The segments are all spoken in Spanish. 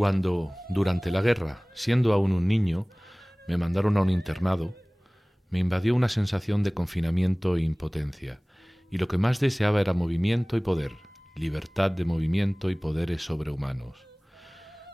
Cuando, durante la guerra, siendo aún un niño, me mandaron a un internado, me invadió una sensación de confinamiento e impotencia, y lo que más deseaba era movimiento y poder, libertad de movimiento y poderes sobrehumanos.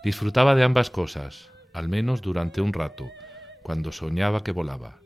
Disfrutaba de ambas cosas, al menos durante un rato, cuando soñaba que volaba,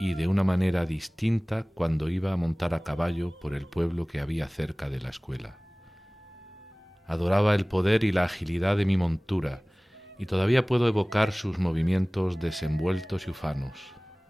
y de una manera distinta cuando iba a montar a caballo por el pueblo que había cerca de la escuela. Adoraba el poder y la agilidad de mi montura, y todavía puedo evocar sus movimientos desenvueltos y ufanos,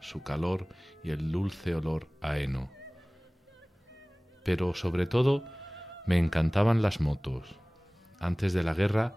su calor y el dulce olor a heno. Pero sobre todo me encantaban las motos. Antes de la guerra,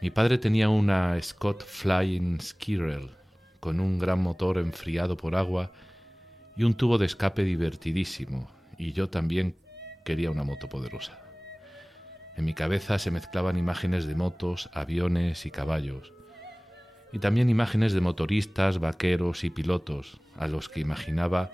mi padre tenía una Scott Flying Skirrel con un gran motor enfriado por agua y un tubo de escape divertidísimo, y yo también quería una moto poderosa. En mi cabeza se mezclaban imágenes de motos, aviones y caballos, y también imágenes de motoristas, vaqueros y pilotos, a los que imaginaba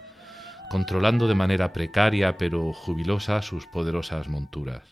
controlando de manera precaria pero jubilosa sus poderosas monturas.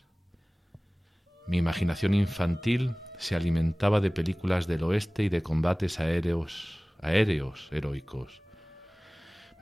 Mi imaginación infantil se alimentaba de películas del oeste y de combates aéreos, aéreos heroicos.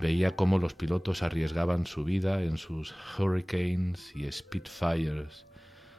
Veía cómo los pilotos arriesgaban su vida en sus Hurricanes y Spitfires,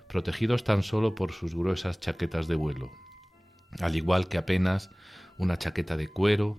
protegidos tan solo por sus gruesas chaquetas de vuelo, al igual que apenas una chaqueta de cuero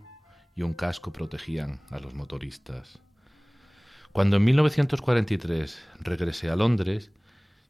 y un casco protegían a los motoristas. Cuando en 1943 regresé a Londres,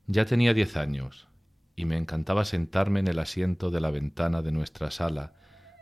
ya tenía diez años y me encantaba sentarme en el asiento de la ventana de nuestra sala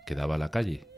que daba a la calle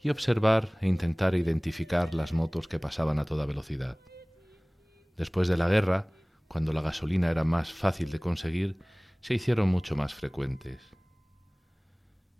y observar e intentar identificar las motos que pasaban a toda velocidad. Después de la guerra, cuando la gasolina era más fácil de conseguir, se hicieron mucho más frecuentes.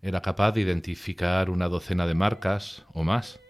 Era capaz de identificar una docena de marcas o más.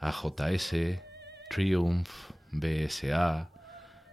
AJS, Triumph, BSA,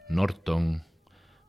Norton,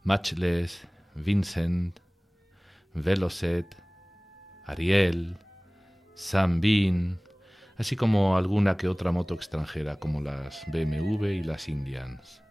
Matchless, Vincent, Velocet, Ariel, Bean, así como alguna que otra moto extranjera como las BMW y las Indians.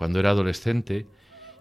Cuando era adolescente,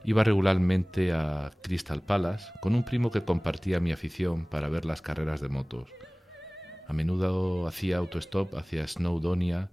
iba regularmente a Crystal Palace con un primo que compartía mi afición para ver las carreras de motos. A menudo hacía autostop hacia Snowdonia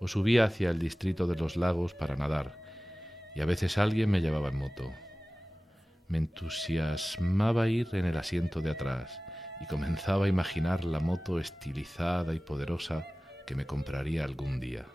o subía hacia el distrito de los lagos para nadar, y a veces alguien me llevaba en moto. Me entusiasmaba ir en el asiento de atrás y comenzaba a imaginar la moto estilizada y poderosa que me compraría algún día.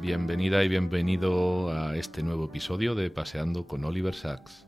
Bienvenida y bienvenido a este nuevo episodio de Paseando con Oliver Sacks.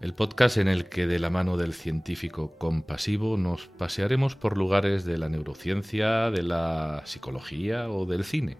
El podcast en el que de la mano del científico compasivo nos pasearemos por lugares de la neurociencia, de la psicología o del cine.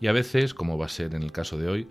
Y a veces, como va a ser en el caso de hoy,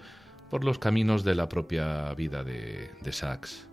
por los caminos de la propia vida de, de Sax.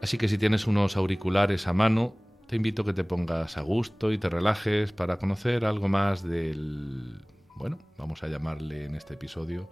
Así que si tienes unos auriculares a mano, te invito a que te pongas a gusto y te relajes para conocer algo más del, bueno, vamos a llamarle en este episodio,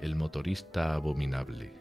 el motorista abominable.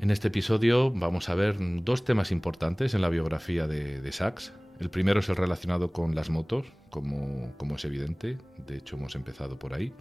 En este episodio vamos a ver dos temas importantes en la biografía de, de Sachs. El primero es el relacionado con las motos, como, como es evidente, de hecho hemos empezado por ahí.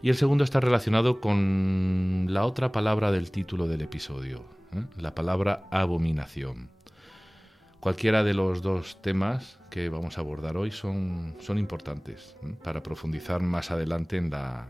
Y el segundo está relacionado con la otra palabra del título del episodio, ¿eh? la palabra abominación. Cualquiera de los dos temas que vamos a abordar hoy son, son importantes para profundizar más adelante en la,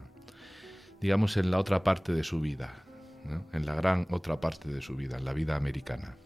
digamos, en la otra parte de su vida, en la gran otra parte de su vida, en la vida americana.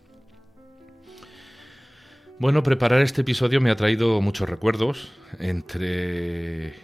Bueno, preparar este episodio me ha traído muchos recuerdos entre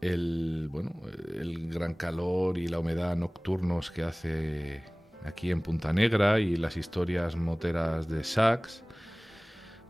el, bueno, el gran calor y la humedad nocturnos que hace aquí en Punta Negra y las historias moteras de Sax,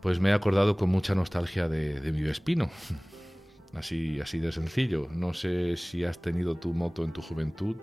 pues me he acordado con mucha nostalgia de, mi Vespino. Así, así de sencillo. No sé si has tenido tu moto en tu juventud.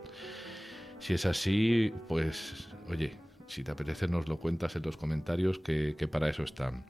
Si es así, pues oye, si te apetece nos lo cuentas en los comentarios que, para eso están.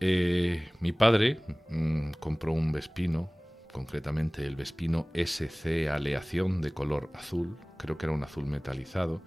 Eh, mi padre mmm, compró un Vespino, concretamente el Vespino SC Aleación de color azul, creo que era un azul metalizado,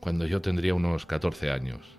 cuando yo tendría unos 14 años.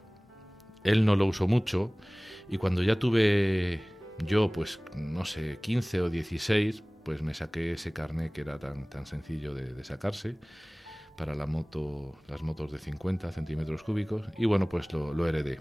Él no lo usó mucho y cuando ya tuve yo, pues no sé, 15 o 16, pues me saqué ese carné que era tan, tan sencillo de, de sacarse para la moto, las motos de 50 centímetros cúbicos y bueno, pues lo, lo heredé.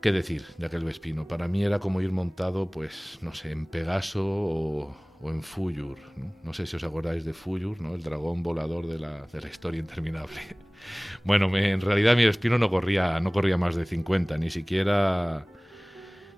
¿Qué decir de aquel Vespino? Para mí era como ir montado, pues, no sé, en Pegaso o, o en Fuyur. ¿no? sé si os acordáis de Fuyur, ¿no? el dragón volador de la, de la historia interminable. bueno, me, en realidad mi Vespino no corría, no corría más de 50, ni siquiera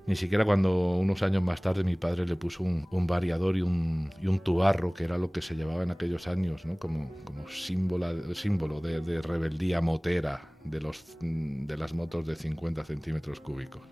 ni siquiera cuando unos años más tarde mi padre le puso un, un variador y un, y un, tubarro, que era lo que se llevaba en aquellos años, ¿no? como, como símbolo, símbolo de, de, rebeldía motera de, los, de las motos de 50 centímetros cúbicos.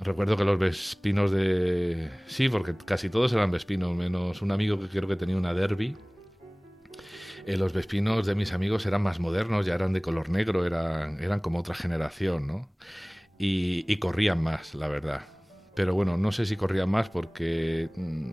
Recuerdo que los Vespinos de... Sí, porque casi todos eran Vespinos, menos un amigo que creo que tenía una Derby. Eh, los Vespinos de mis amigos eran más modernos, ya eran de color negro, eran, eran como otra generación, ¿no? y, y, corrían más, la verdad. Pero bueno, no sé si corrían más porque, mmm,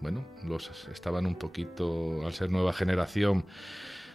bueno, los estaban un poquito, al ser nueva generación,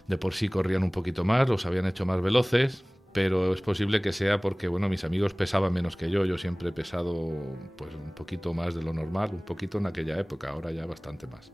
de por sí corrían un poquito más, los habían hecho más veloces, pero es posible que sea porque, bueno, mis amigos pesaban menos que yo, yo siempre he pesado pues un poquito más de lo normal, un poquito en aquella época, ahora ya bastante más.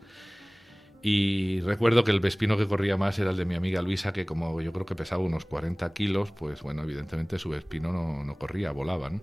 Y recuerdo que el Vespino que corría más era el de mi amiga Luisa, que como yo creo que pesaba unos 40 kilos, pues bueno, evidentemente su Vespino no, no corría, volaba. ¿no?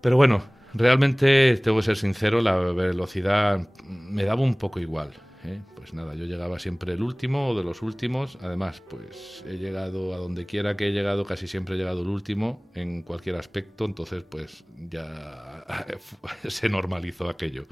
Pero bueno, realmente, tengo que ser sincero, la velocidad me daba un poco igual. ¿Eh? Pues nada, yo llegaba siempre el último o de los últimos. Además, pues he llegado a donde quiera que he llegado, casi siempre he llegado el último en cualquier aspecto, entonces pues ya se normalizó aquello.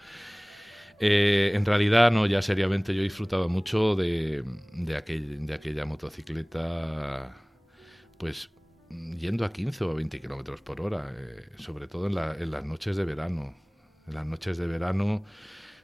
Eh, en realidad, no, ya seriamente yo disfrutaba mucho de, de, aquel, de aquella motocicleta, pues yendo a 15 o a 20 kilómetros por hora, eh, sobre todo en, las noches de verano. En las noches de verano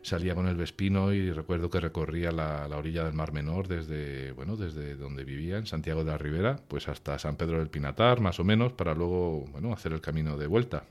salía con el Vespino y recuerdo que recorría la, la, orilla del Mar Menor desde, bueno, desde donde vivía, en Santiago de la Ribera, pues hasta San Pedro del Pinatar, más o menos, para luego bueno, hacer el camino de vuelta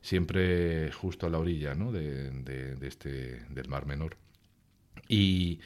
siempre justo a la orilla ¿no? de, de, este, del Mar Menor. Y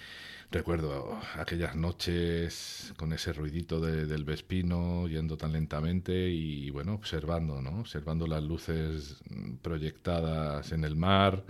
recuerdo aquellas noches con ese ruidito de, del Vespino yendo tan lentamente y bueno, observando, ¿no? observando las luces proyectadas en el mar,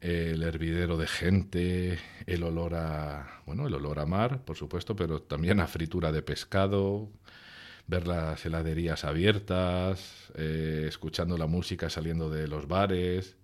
el hervidero de gente, el olor a, bueno, el olor a mar, por supuesto, pero también a fritura de pescado, ver las heladerías abiertas, eh, escuchando la música saliendo de los bares,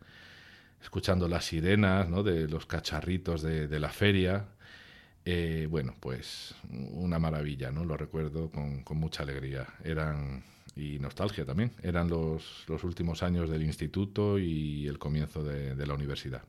escuchando las sirenas ¿no? de los cacharritos de, de la feria. Eh, bueno, pues una maravilla, ¿no? Lo recuerdo con, mucha alegría. Eran, y nostalgia también, eran los, últimos años del instituto y el comienzo de, de la universidad.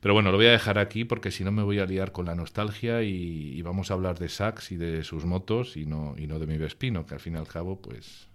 Pero bueno, lo voy a dejar aquí porque si no me voy a liar con la nostalgia y, vamos a hablar de Sax y de sus motos y no, y no de mi Vespino, que al fin y al cabo, pues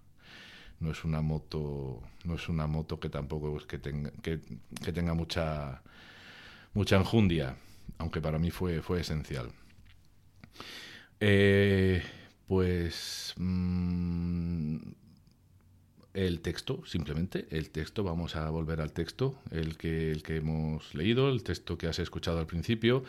no es una moto, no es una moto que tampoco que tenga, que tenga mucha, mucha enjundia. Aunque para mí fue, fue esencial. Eh, pues mm, el texto, simplemente, el texto, vamos a volver al texto, el que, el que hemos leído, el texto que has escuchado al principio,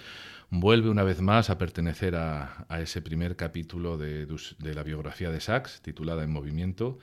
vuelve una vez más a pertenecer a, ese primer capítulo de, la biografía de Sachs, titulada En Movimiento,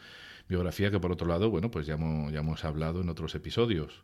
biografía que por otro lado, bueno, pues ya hemos, ya hemos hablado en otros episodios.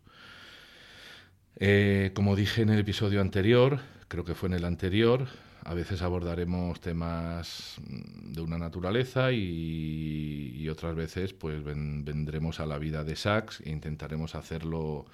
Eh, como dije en el episodio anterior, creo que fue en el anterior, a veces abordaremos temas de una naturaleza y, otras veces pues vendremos a la vida de Sachs e intentaremos hacerlo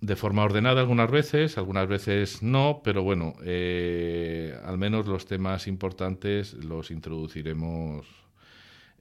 de forma ordenada algunas veces, algunas veces no, pero bueno, eh, al menos los temas importantes los introduciremos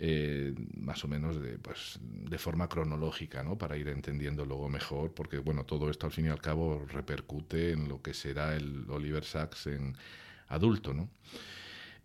eh, más o menos de, pues, de forma cronológica, ¿no? para ir entendiendo luego mejor, porque bueno, todo esto al fin y al cabo repercute en lo que será el Oliver Sacks en adulto. ¿no?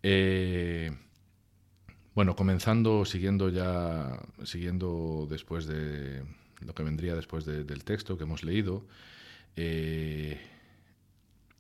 Eh, bueno, comenzando, siguiendo ya, siguiendo después de lo que vendría después del texto que hemos leído, eh,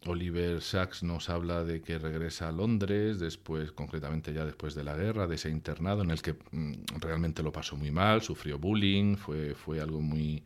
Oliver Sacks nos habla de que regresa a Londres, después, concretamente ya después de la guerra, de ese internado en el que mm, realmente lo pasó muy mal, sufrió bullying, fue, fue algo muy,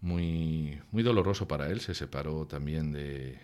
muy, muy doloroso para él, se separó también de,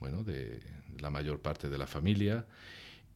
bueno, de la mayor parte de la familia.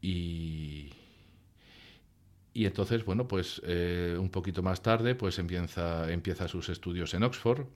Y, y entonces, bueno, pues eh, un poquito más tarde, pues empieza, empieza sus estudios en Oxford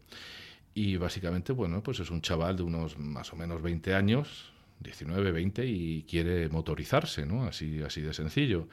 y básicamente, bueno, pues es un chaval de unos más o menos 20 años, 19, 20, y quiere motorizarse, ¿no? Así, así de sencillo.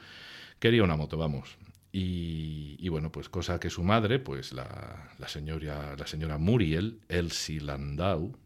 Quería una moto, vamos. Y, bueno, pues cosa que su madre, pues la, la, señora, la señora Muriel, Elsie Landau,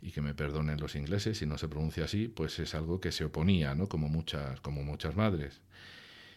y que me perdonen los ingleses si no se pronuncia así, pues es algo que se oponía, ¿no? Como muchas, como muchas madres.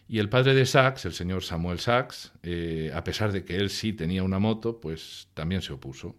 Y el padre de Sachs, el señor Samuel Sachs, eh, a pesar de que él sí tenía una moto, pues también se opuso.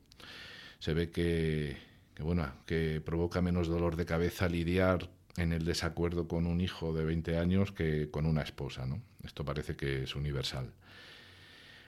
Se ve que, bueno, que provoca menos dolor de cabeza lidiar en el desacuerdo con un hijo de 20 años que con una esposa. ¿no? Esto parece que es universal.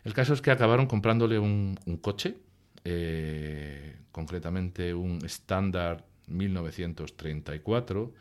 El caso es que acabaron comprándole un, coche, eh, concretamente un Standard 1934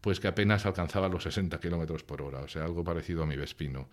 pues que apenas alcanzaba los 60 kilómetros por hora, o sea, algo parecido a mi Vespino.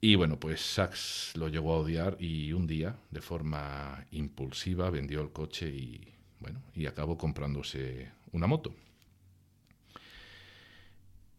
Y bueno, pues Sachs lo llegó a odiar y un día, de forma impulsiva, vendió el coche y bueno, y acabó comprándose una moto.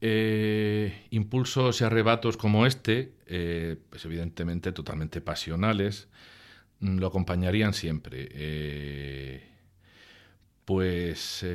Eh, impulsos y arrebatos como este, eh, pues evidentemente totalmente pasionales, mm, lo acompañarían siempre. Eh, pues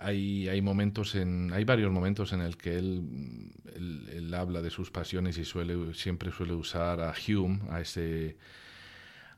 hay, hay, momentos en, hay varios momentos en el que él, él, habla de sus pasiones y suele, siempre suele usar a Hume, a ese,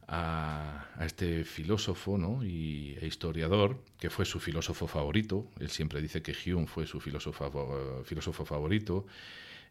a, este filósofo ¿no? y, e historiador, que fue su filósofo favorito. Él siempre dice que Hume fue su filósofo, filósofo favorito.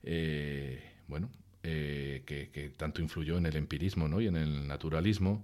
Eh, bueno, eh, que, que, tanto influyó en el empirismo ¿no? y en el naturalismo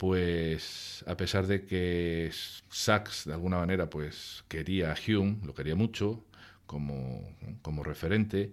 pues a pesar de que Sachs de alguna manera pues quería a Hume, lo quería mucho como, como referente,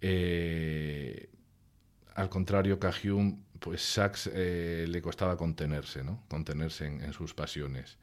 eh, al contrario que a Hume, pues Sachs eh, le costaba contenerse, ¿no? contenerse en, sus pasiones.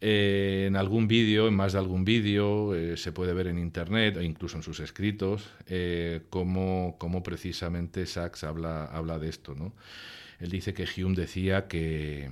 Eh, en algún vídeo, en más de algún vídeo, se puede ver en internet e incluso en sus escritos cómo, cómo, precisamente Sachs habla, habla de esto. ¿no? Él dice que Hume decía que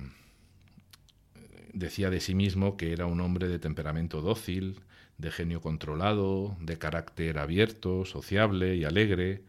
decía de sí mismo que era un hombre de temperamento dócil, de genio controlado, de carácter abierto, sociable y alegre,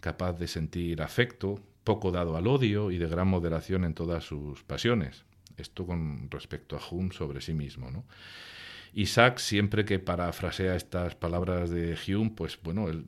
capaz de sentir afecto, poco dado al odio y de gran moderación en todas sus pasiones. Esto con respecto a Hume sobre sí mismo, ¿no? Isaac, siempre que parafrasea estas palabras de Hume, pues bueno, el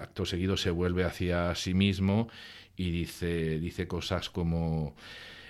acto seguido se vuelve hacia sí mismo y dice, dice cosas como,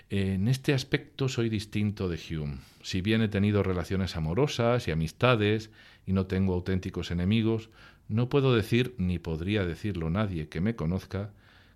en este aspecto soy distinto de Hume. Si bien he tenido relaciones amorosas y amistades y no tengo auténticos enemigos, no puedo decir, ni podría decirlo nadie que me conozca,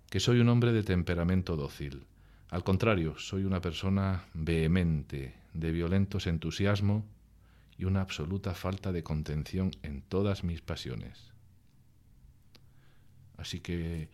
que soy un hombre de temperamento dócil. Al contrario, soy una persona vehemente, de violentos entusiasmo y una absoluta falta de contención en todas mis pasiones. Así que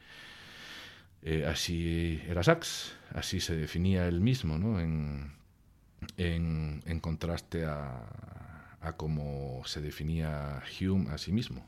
eh, así era Sachs, así se definía él mismo, ¿no? En, en, contraste a, cómo se definía Hume a sí mismo.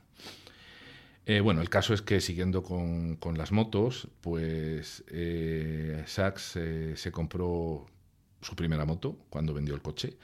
Eh, bueno, el caso es que siguiendo con, las motos, pues eh, Sachs eh, se compró su primera moto cuando vendió el coche.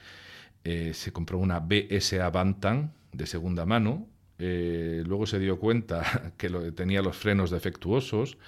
Se compró una BSA Bantam de segunda mano. Luego se dio cuenta que tenía los frenos defectuosos.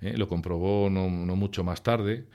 lo comprobó no, mucho más tarde.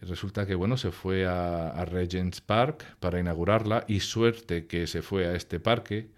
Resulta que bueno, se fue a, a Regent's Park para inaugurarla y suerte que se fue a este parque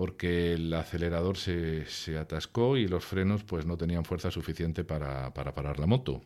porque el acelerador se, atascó y los frenos pues no tenían fuerza suficiente para, parar la moto.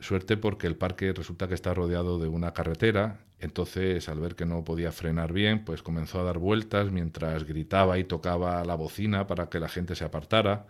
Suerte porque el parque resulta que está rodeado de una carretera, entonces al ver que no podía frenar bien, pues comenzó a dar vueltas mientras gritaba y tocaba la bocina para que la gente se apartara.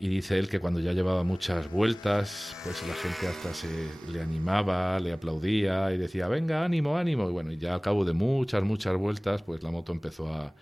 Y dice él que cuando ya llevaba muchas vueltas, pues la gente hasta se le animaba, le aplaudía y decía, venga, ánimo, ánimo. Y bueno, ya al cabo de muchas, muchas vueltas, pues la moto empezó a,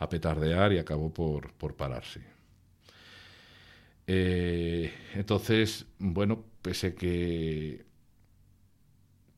a petardear y acabó por, pararse. Eh, entonces, bueno, pese que,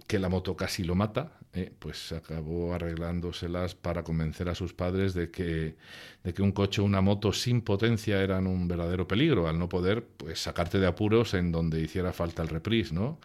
que la moto casi lo mata, eh, pues acabó arreglándoselas para convencer a sus padres de que, de que un coche o una moto sin potencia eran un verdadero peligro, al no poder pues, sacarte de apuros en donde hiciera falta el reprise, ¿no?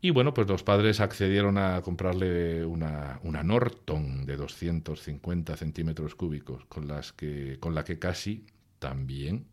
Y bueno, pues los padres accedieron a comprarle una, una Norton de 250 centímetros cúbicos, con, las que, con la que casi también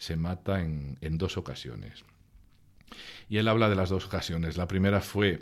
se mata en, dos ocasiones. Y él habla de las dos ocasiones. La primera fue,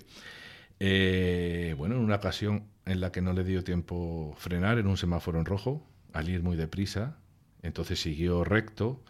eh, bueno, en una ocasión en la que no le dio tiempo frenar en un semáforo en rojo, al ir muy deprisa, entonces siguió recto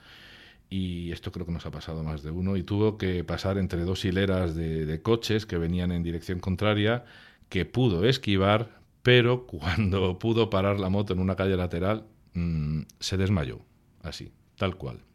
y esto creo que nos ha pasado más de uno, y tuvo que pasar entre dos hileras de, coches que venían en dirección contraria, que pudo esquivar, pero cuando pudo parar la moto en una calle lateral, mm, se desmayó, así, tal cual.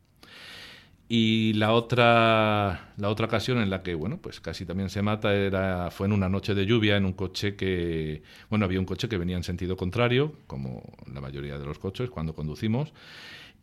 Y la otra, la otra ocasión en la que, bueno, pues casi también se mata era, fue en una noche de lluvia en un coche que, bueno, había un coche que venía en sentido contrario, como la mayoría de los coches cuando conducimos,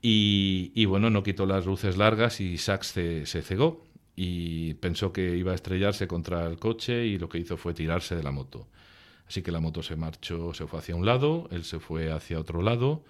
y, bueno, no quitó las luces largas y Sachs se, cegó y pensó que iba a estrellarse contra el coche y lo que hizo fue tirarse de la moto. Así que la moto se marchó, se fue hacia un lado, él se fue hacia otro lado,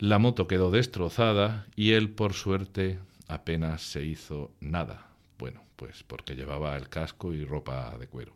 la moto quedó destrozada y él, por suerte, apenas se hizo nada. Bueno, pues porque llevaba el casco y ropa de cuero.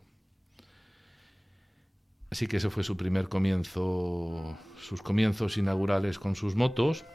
Así que ese fue su primer comienzo, sus comienzos inaugurales con sus motos.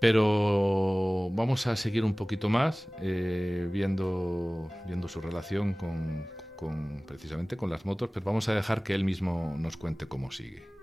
Pero vamos a seguir un poquito más eh, viendo, viendo su relación con, con, precisamente con las motos, pero vamos a dejar que él mismo nos cuente cómo sigue.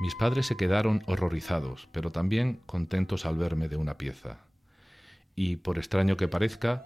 Mis padres se quedaron horrorizados, pero también contentos al verme de una pieza. Y, por extraño que parezca,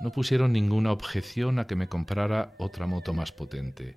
no pusieron ninguna objeción a que me comprara otra moto más potente,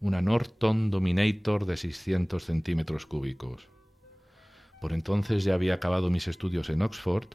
una Norton Dominator de 600 centímetros cúbicos. Por entonces ya había acabado mis estudios en Oxford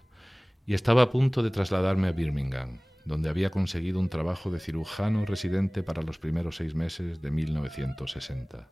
y estaba a punto de trasladarme a Birmingham, donde había conseguido un trabajo de cirujano residente para los primeros seis meses de 1960.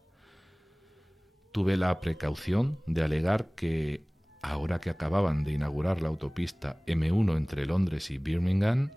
Tuve la precaución de alegar que, ahora que acababan de inaugurar la autopista M1 entre Londres y Birmingham,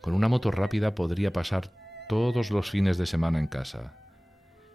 con una moto rápida podría pasar todos los fines de semana en casa.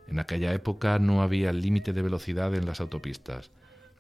En aquella época no había límite de velocidad en las autopistas,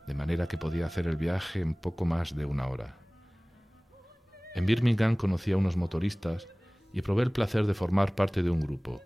de manera que podía hacer el viaje en poco más de una hora. En Birmingham conocí a unos motoristas y probé el placer de formar parte de un grupo,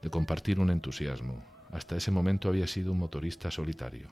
de compartir un entusiasmo. Hasta ese momento había sido un motorista solitario.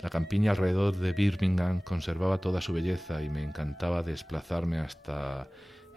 La campiña alrededor de Birmingham conservaba toda su belleza y me encantaba desplazarme hasta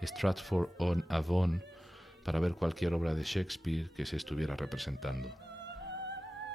Stratford-on-Avon para ver cualquier obra de Shakespeare que se estuviera representando.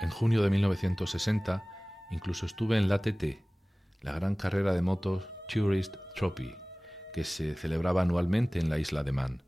En junio de 1960 incluso estuve en la TT, la gran carrera de motos Tourist Trophy, que se celebraba anualmente en la isla de Man.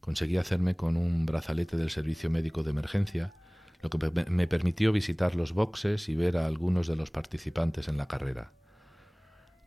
Conseguí hacerme con un brazalete del Servicio Médico de Emergencia, lo que me permitió visitar los boxes y ver a algunos de los participantes en la carrera.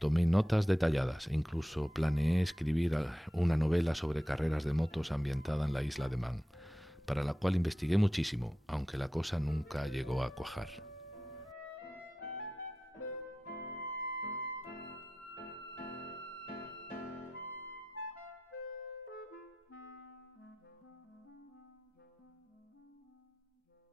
Tomé notas detalladas e incluso planeé escribir una novela sobre carreras de motos ambientada en la isla de Man, para la cual investigué muchísimo, aunque la cosa nunca llegó a cuajar.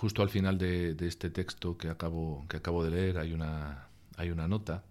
Justo al final de, este texto que acabo, que acabo de leer hay una, hay una nota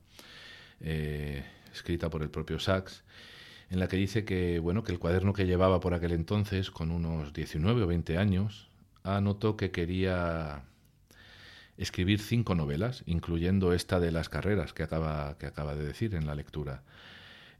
eh, escrita por el propio Sachs en la que dice que, bueno, que el cuaderno que llevaba por aquel entonces, con unos 19 o 20 años, anotó que quería escribir cinco novelas, incluyendo esta de las carreras que acaba, que acaba de decir en la lectura.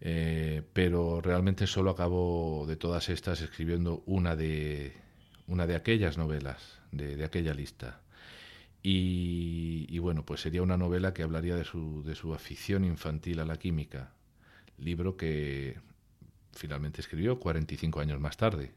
Eh, pero realmente solo acabó de todas estas escribiendo una de, una de aquellas novelas, de, aquella lista. Y, bueno, pues sería una novela que hablaría de su, de su afición infantil a la química, libro que finalmente escribió 45 años más tarde.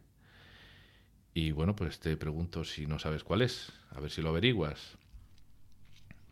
Y bueno, pues te pregunto si no sabes cuál es, a ver si lo averiguas.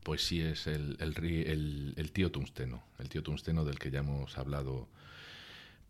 Pues sí es el, el, tío tungsteno, el tío tungsteno del que ya hemos hablado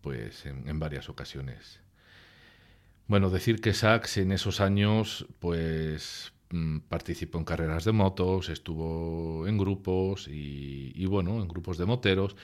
pues en, varias ocasiones. Bueno, decir que Sachs en esos años pues mm, participó en carreras de motos, estuvo en grupos y, bueno, en grupos de moteros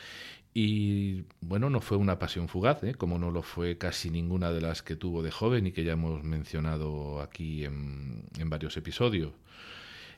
y bueno, no fue una pasión fugaz, ¿eh? como no lo fue casi ninguna de las que tuvo de joven y que ya hemos mencionado aquí en, varios episodios.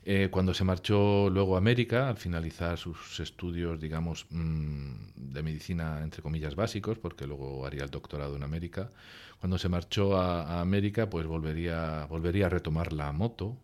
Eh, cuando se marchó luego a América, al finalizar sus estudios, digamos, mm, de medicina, entre comillas, básicos, porque luego haría el doctorado en América, cuando se marchó a, América, pues volvería, volvería a retomar la moto,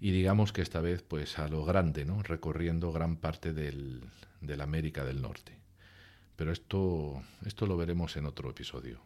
y digamos que esta vez pues a lo grande, ¿no? recorriendo gran parte del, del América del Norte. Pero esto, esto lo veremos en otro episodio.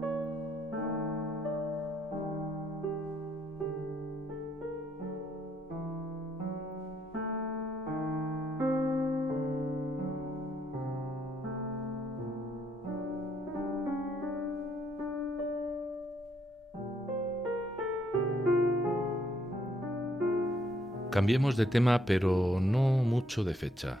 De tema, pero no mucho de fecha.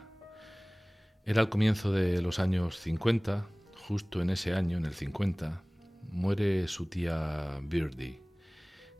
Era el comienzo de los años 50, justo en ese año, en el 50, muere su tía Birdie,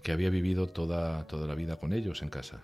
que había vivido toda, toda la vida con ellos en casa.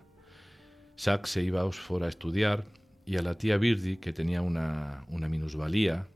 Sack se iba a Oxford a estudiar y a la tía Birdie, que tenía una, una minusvalía,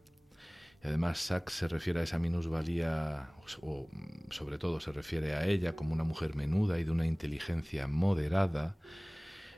y además Sack se refiere a esa minusvalía, o sobre todo se refiere a ella como una mujer menuda y de una inteligencia moderada,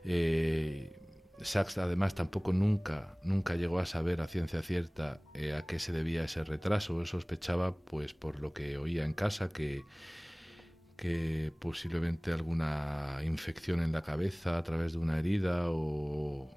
eh, Sachs además tampoco nunca, nunca llegó a saber a ciencia cierta eh, a qué se debía ese retraso. Él sospechaba, pues por lo que oía en casa, que, que posiblemente alguna infección en la cabeza a través de una herida o,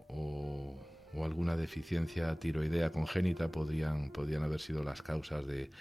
alguna deficiencia tiroidea congénita podrían, podrían haber sido las causas de,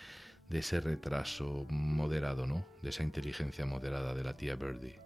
de ese retraso moderado, ¿no? de esa inteligencia moderada de la tía Birdie.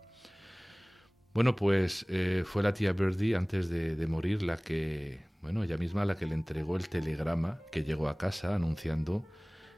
Bueno, pues eh, fue la tía Birdie antes de, morir la que, bueno, ella misma la que le entregó el telegrama que llegó a casa anunciando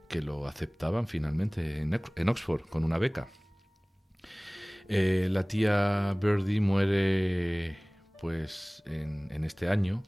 que lo aceptaban finalmente en, Oxford con una beca. Eh, la tía Birdie muere pues en, este año,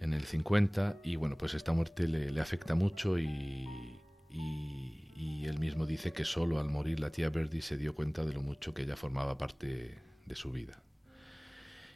en el 50, y bueno, pues esta muerte le, afecta mucho y, y, él mismo dice que solo al morir la tía Birdie se dio cuenta de lo mucho que ella formaba parte de su vida.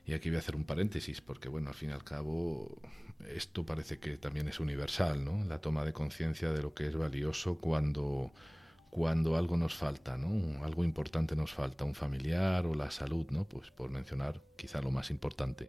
Y aquí voy a hacer un paréntesis, porque bueno, al fin y al cabo, esto parece que también es universal, ¿no? La toma de conciencia de lo que es valioso cuando, cuando algo nos falta, ¿no? Algo importante nos falta, un familiar o la salud, ¿no? Pues por mencionar quizá lo más importante.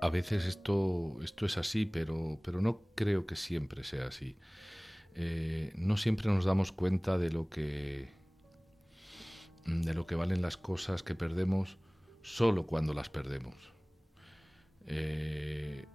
A veces esto, esto es así, pero, pero no creo que siempre sea así. Eh, no siempre nos damos cuenta de lo que de lo que valen las cosas que perdemos solo cuando las perdemos. Eh,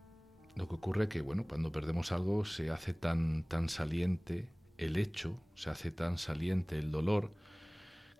lo que ocurre que, bueno, cuando perdemos algo se hace tan, tan saliente el hecho, se hace tan saliente el dolor,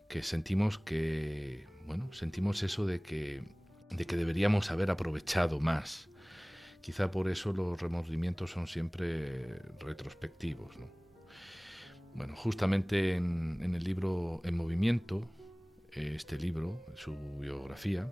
que sentimos que, bueno, sentimos eso de que, de que deberíamos haber aprovechado más. Quizá por eso los remordimientos son siempre retrospectivos, Bueno, justamente en, el libro En Movimiento, este libro, su biografía,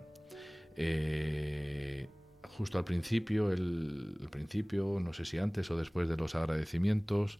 eh, justo al principio, el, principio, no sé si antes o después de los agradecimientos,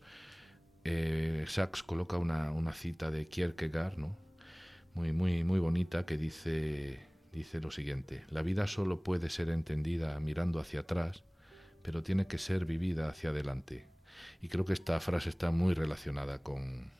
eh, Sachs coloca una, cita de Kierkegaard, muy, muy, muy bonita, que dice, dice lo siguiente, la vida solo puede ser entendida mirando hacia atrás, pero tiene que ser vivida hacia adelante. Y creo que esta frase está muy relacionada con,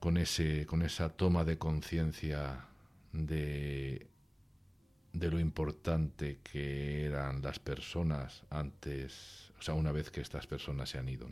con, ese, con esa toma de conciencia de, de lo importante que eran las personas antes, o sea, una vez que estas personas se han ido.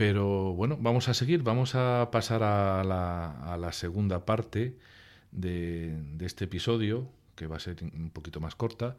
Pero bueno, vamos a seguir, vamos a pasar a la, segunda parte de, este episodio, que va a ser un poquito más corta,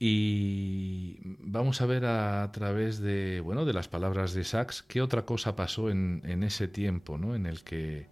y vamos a ver a, través de, bueno, de las palabras de Sachs qué otra cosa pasó en, en ese tiempo ¿no? en, el que,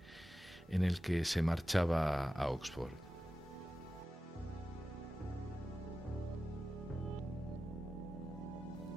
en el que se marchaba a Oxford.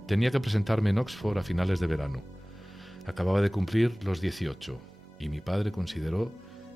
Tenía que presentarme en Oxford a finales de verano. Acababa de cumplir los 18 y mi padre consideró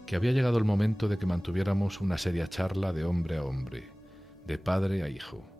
que había llegado el momento de que mantuviéramos una seria charla de hombre a hombre, de padre a hijo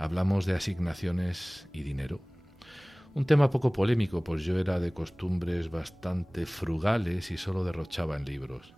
hablamos de asignaciones y dinero. Un tema poco polémico, pues yo era de costumbres bastante frugales y solo derrochaba en libros.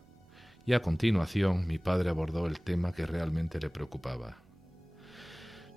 Y a continuación mi padre abordó el tema que realmente le preocupaba.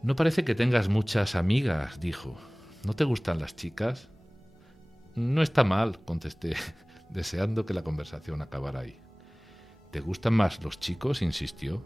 No parece que tengas muchas amigas, dijo. ¿No te gustan las chicas? No está mal, contesté, deseando que la conversación acabara ahí. ¿Te gustan más los chicos? insistió.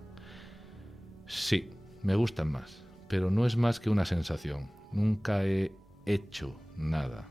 Sí, me gustan más pero no es más que una sensación. Nunca he hecho nada.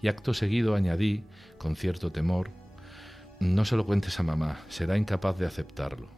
Y acto seguido añadí, con cierto temor, no se lo cuentes a mamá, será incapaz de aceptarlo.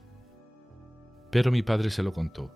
Pero mi padre se lo contó,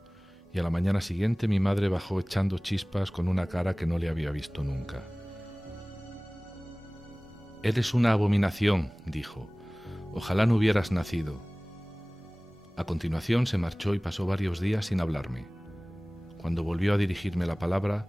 y a la mañana siguiente mi madre bajó echando chispas con una cara que no le había visto nunca. Eres una abominación, dijo. Ojalá no hubieras nacido. A continuación se marchó y pasó varios días sin hablarme. Cuando volvió a dirigirme la palabra,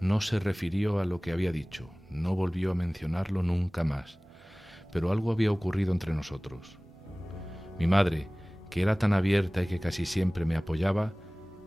no se refirió a lo que había dicho, no volvió a mencionarlo nunca más, pero algo había ocurrido entre nosotros. Mi madre, que era tan abierta y que casi siempre me apoyaba,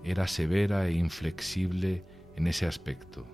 era severa e inflexible en ese aspecto.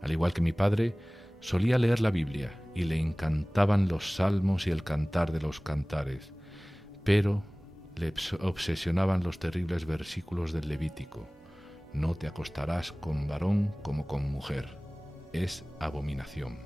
Al igual que mi padre, solía leer la Biblia y le encantaban los salmos y el cantar de los cantares, pero le obsesionaban los terribles versículos del Levítico no te acostarás con varón como con mujer. Es abominación.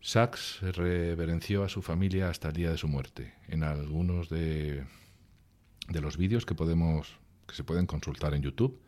Sachs reverenció a su familia hasta el día de su muerte. En algunos de, de los vídeos que podemos que se pueden consultar en YouTube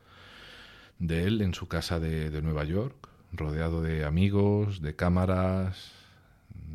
de él en su casa de, de Nueva York, rodeado de amigos, de cámaras,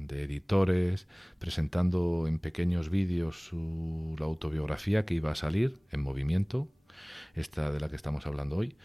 de editores, presentando en pequeños vídeos su la autobiografía que iba a salir en movimiento, esta de la que estamos hablando hoy.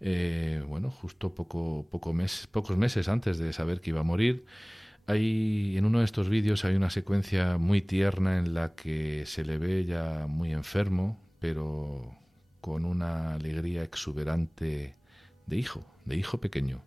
Eh, bueno, justo poco, poco mes, pocos meses antes de saber que iba a morir, hay, en uno de estos vídeos hay una secuencia muy tierna en la que se le ve ya muy enfermo, pero con una alegría exuberante de hijo, de hijo pequeño.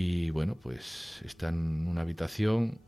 Y bueno, pues está en una habitación,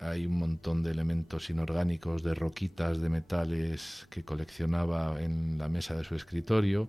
hay un montón de elementos inorgánicos, de roquitas, de metales que coleccionaba en la mesa de su escritorio.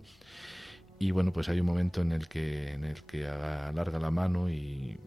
Y bueno, pues hay un momento en el que, en el que alarga la mano y,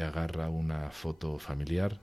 agarra una foto familiar,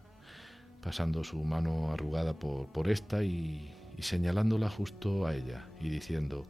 pasando su mano arrugada por, por esta y, y señalándola justo a ella y diciendo,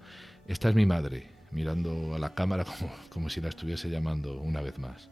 esta es mi madre, mirando a la cámara como, como si la estuviese llamando una vez más.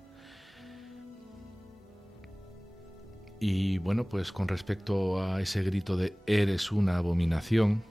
Y bueno, pues con respecto a ese grito de eres una abominación,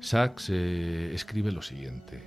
Sachs eh, escribe lo siguiente.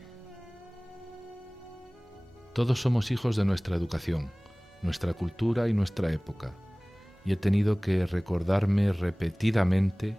Todos somos hijos de nuestra educación, nuestra cultura y nuestra época, y he tenido que recordarme repetidamente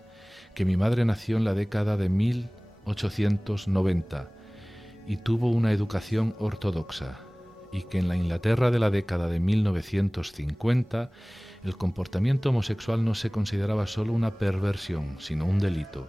que mi madre nació en la década de 1890 y tuvo una educación ortodoxa, y que en la Inglaterra de la década de 1950 el comportamiento homosexual no se consideraba solo una perversión, sino un delito.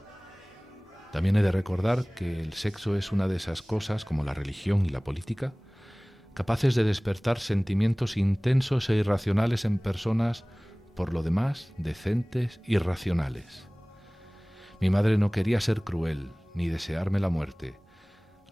También he de recordar que el sexo es una de esas cosas, como la religión y la política, capaces de despertar sentimientos intensos e irracionales en personas, por lo demás, decentes y racionales. Mi madre no quería ser cruel, ni desearme la muerte.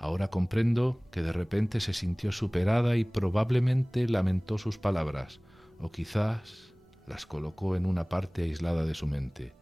Ahora comprendo que de repente se sintió superada y probablemente lamentó sus palabras, o quizás las colocó en una parte aislada de su mente.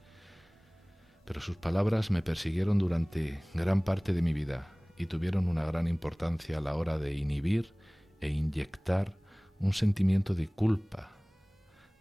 Pero sus palabras me persiguieron durante gran parte de mi vida y tuvieron una gran importancia a la hora de inhibir e inyectar un sentimiento de culpa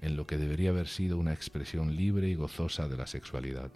en lo que debería haber sido una expresión libre y gozosa de la sexualidad.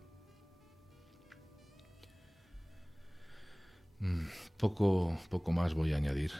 Poco, poco más voy a añadir.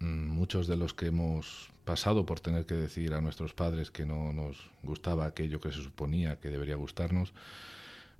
Mm, muchos de los que hemos pasado por tener que decir a nuestros padres que no nos gustaba aquello que se suponía que debería gustarnos,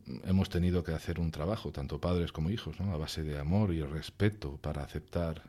mm, hemos tenido que hacer un trabajo, tanto padres como hijos, a base de amor y respeto para aceptar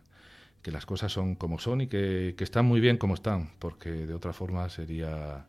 que las cosas son como son y que están muy bien como están, porque de otra forma sería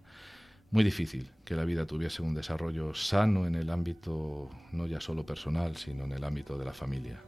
muy difícil que la vida tuviese un desarrollo sano en el ámbito no ya solo personal, sino en el ámbito de la familia.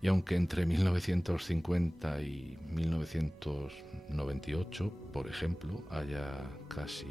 Y aunque entre 1950 y 1998, por ejemplo, haya casi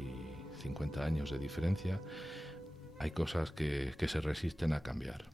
50 años de diferencia, hay cosas que, que se resisten a cambiar.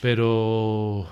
Pero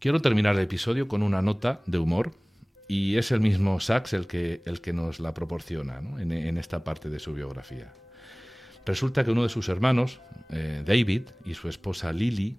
quiero terminar el episodio con una nota de humor y es el mismo Sachs el que, el que nos la proporciona en, esta parte de su biografía. Resulta que uno de sus hermanos, eh, David, y su esposa Lily,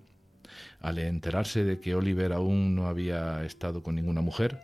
al enterarse de que Oliver aún no había estado con ninguna mujer,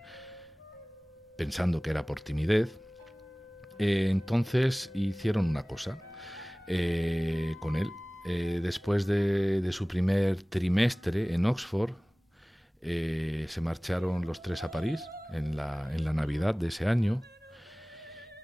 pensando que era por timidez, eh, entonces hicieron una cosa eh, con él. después de, su primer trimestre en Oxford, eh, se marcharon los tres a París en la, en la Navidad de ese año.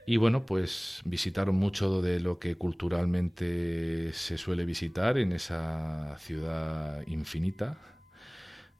Y bueno, pues visitaron mucho de lo que culturalmente se suele visitar en esa ciudad infinita.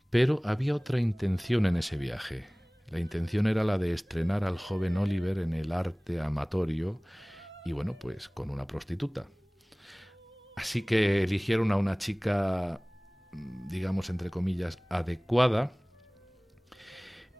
Pero había otra intención en ese viaje. La intención era la de estrenar al joven Oliver en el arte amatorio y bueno, pues con una prostituta. Así que eligieron a una chica digamos, entre comillas, adecuada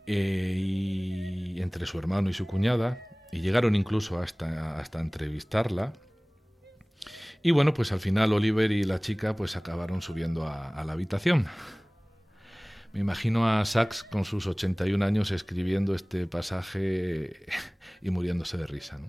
eh, y entre su hermano y su cuñada, y llegaron incluso hasta, hasta entrevistarla. Y bueno, pues al final Oliver y la chica pues acabaron subiendo a, la habitación. Me imagino a Sachs con sus 81 años escribiendo este pasaje y muriéndose de risa.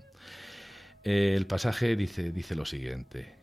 Eh, el pasaje dice, dice lo siguiente.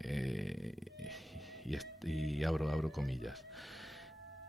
Eh, y, abro, abro comillas.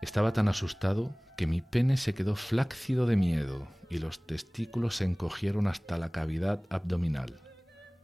Estaba tan asustado que mi pene se quedó flácido de miedo y los testículos se encogieron hasta la cavidad abdominal.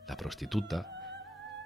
La prostituta,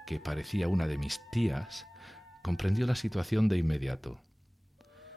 que parecía una de mis tías, comprendió la situación de inmediato.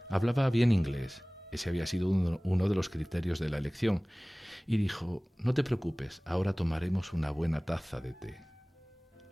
Hablaba bien inglés, ese había sido uno, de los criterios de la elección, y dijo, no te preocupes, ahora tomaremos una buena taza de té.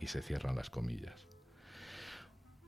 Y se cierran las comillas.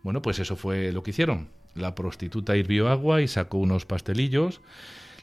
Bueno, pues eso fue lo que hicieron. La prostituta hirvió agua y sacó unos pastelillos.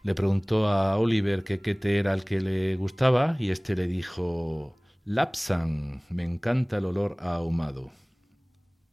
Le preguntó a Oliver qué té era el que le gustaba y este le dijo Lapsan, me encanta el olor a ahumado.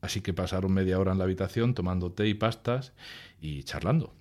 Así que pasaron media hora en la habitación tomando té y pastas y charlando.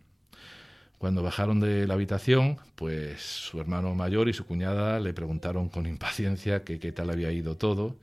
Cuando bajaron de la habitación, pues su hermano mayor y su cuñada le preguntaron con impaciencia qué tal había ido todo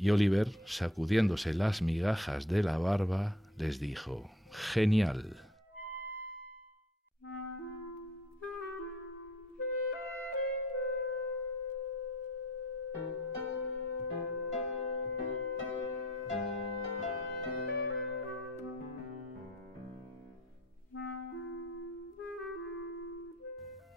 y Oliver, sacudiéndose las migajas de la barba, les dijo, Genial.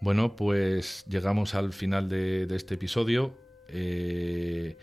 Bueno, pues llegamos al final de, este episodio. Eh,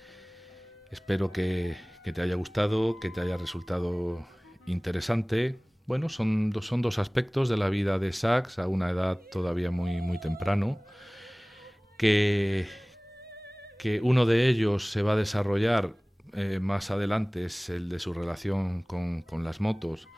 Espero que, te haya gustado, que te haya resultado interesante. Bueno, son, dos aspectos de la vida de Sachs a una edad todavía muy, muy temprano, que uno de ellos se va a desarrollar eh, más adelante, es el de su relación con, las motos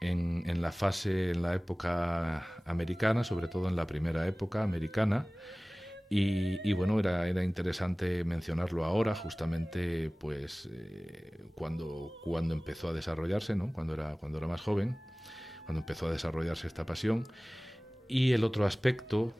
en, en, la fase, en la época americana, sobre todo en la primera época americana, y, bueno, era, era, interesante mencionarlo ahora, justamente pues eh, cuando, cuando empezó a desarrollarse, ¿no? cuando, era, cuando era más joven. cuando empezó a desarrollarse esta pasión. Y el otro aspecto,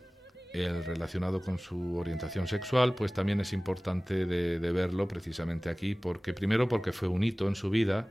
el relacionado con su orientación sexual, pues también es importante de, verlo precisamente aquí, porque primero porque fue un hito en su vida,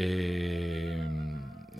eh,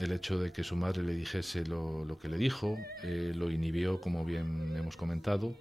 el hecho de que su madre le dijese lo, que le dijo, eh, lo inhibió, como bien hemos comentado,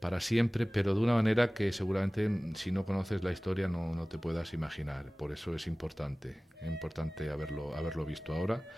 para siempre, pero de una manera que seguramente si no conoces la historia no, te puedas imaginar. Por eso es importante, importante haberlo, haberlo visto ahora,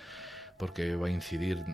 porque va a incidir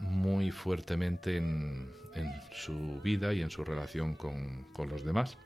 muy fuertemente en, en su vida y en su relación con, con los demás.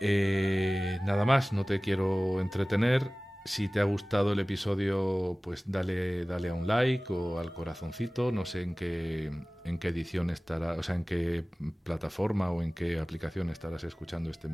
Eh, nada más, no te quiero entretener. Si te ha gustado el episodio, pues dale, dale a un like o al corazoncito. No sé en qué, en qué edición estará, o sea, en qué plataforma o en qué aplicación estarás escuchando este,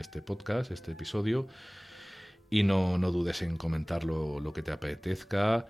este podcast, este episodio. Y no, no dudes en comentar lo, que te apetezca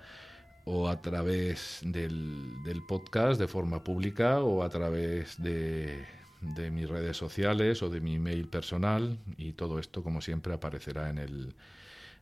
o a través del, del, podcast de forma pública o a través de, de mis redes sociales o de mi email personal y todo esto como siempre aparecerá en el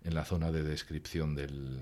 en la zona de descripción del,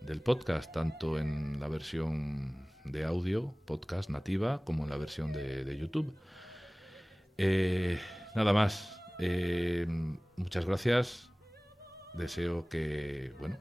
del podcast, tanto en la versión de audio, podcast nativa, como en la versión de, YouTube. Eh, nada más. Eh, muchas gracias. Deseo que, bueno,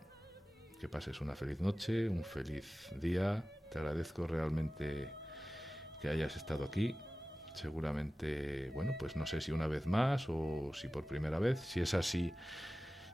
que pases una feliz noche, un feliz día. Te agradezco realmente que hayas estado aquí. Seguramente, bueno, pues no sé si una vez más o si por primera vez. Si es así,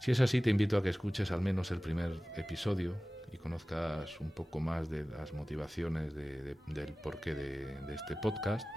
si es así, te invito a que escuches al menos el primer episodio y conozcas un poco más de las motivaciones del porqué de, este podcast.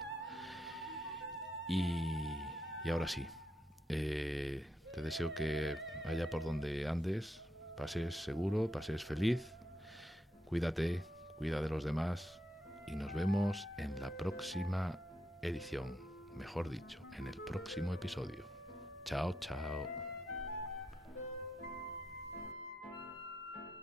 Y, ahora sí, eh, te deseo que allá por donde andes, pases seguro, pases feliz, cuídate, cuida de los demás y nos vemos en la próxima edición, mejor dicho, en el próximo episodio. Chao, chao.